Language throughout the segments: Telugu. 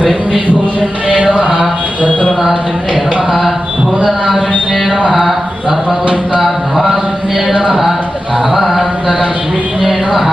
క్రీం విభూషణ్యే నమః శత్రునాశిన్యే నమః భూతనాశిన్యే నమః సర్వదుష్టార్ణవాసిన్యే నమః కామాంతకర్షిణ్యే నమః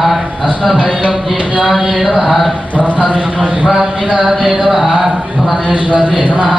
అష్టభైరవ్యేజాయే నమః బ్రహ్మ విష్ణు శివాత్మికాయ నమః భువనేశ్వర్యే నమః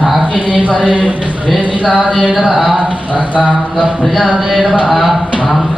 ఢాకినీ పరి వేదితాయ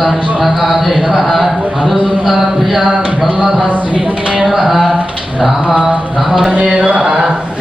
నమః రక్తాంగ ప్రియాయ నమః మహాంతనిష్ఠకాయ నమః మధుసుందర ప్రియా వల్లభ శ్రీణ్యే నమః రామ రామవనే నమః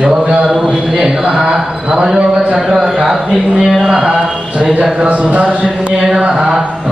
యోగారూపిణ్యే నమః నవయోగ చక్ర కార్తిన్యే నమః శ్రీచక్ర సుదర్శిన్యే నమః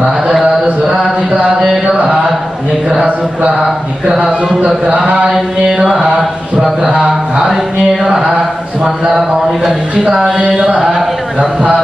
రాజరాజ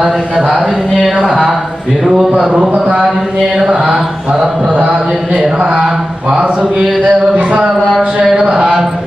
సురాజితాయ నమః. విరూప రూపకారిణ్యే నమః. పరప్రదాజిన్యే నమః. వాసుకీ దేవ విశాలాక్షే నమః.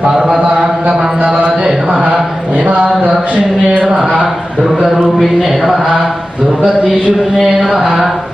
పర్వతాంగ మండలాజే నమః. హిమాదక్షిణ్యే నమః. దుర్గరూపిణ్యే నమః. దుర్గతీశున్యే నమః.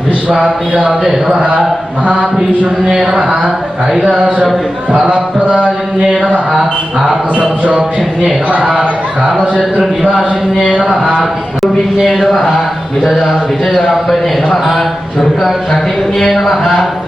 విశ్వాత్మికాజే నమః. మహాభీషుణ్యే నమః. కైలాస ఫలప్రద నమః ఆత్మసంశోక్షిణ్యే నమః కామశత్రు నివాసిన్యే నమః రూపిణ్యే నమః విజయ విజయాంబనే నమః దుర్గ కటిన్యే నమః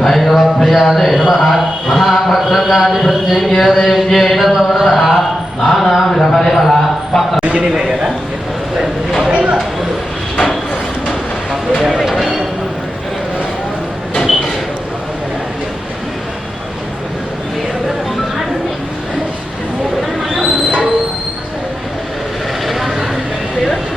భైరవప్రియాదే నమః మహాభద్రకాధిపత్యే దేవ్యే నమః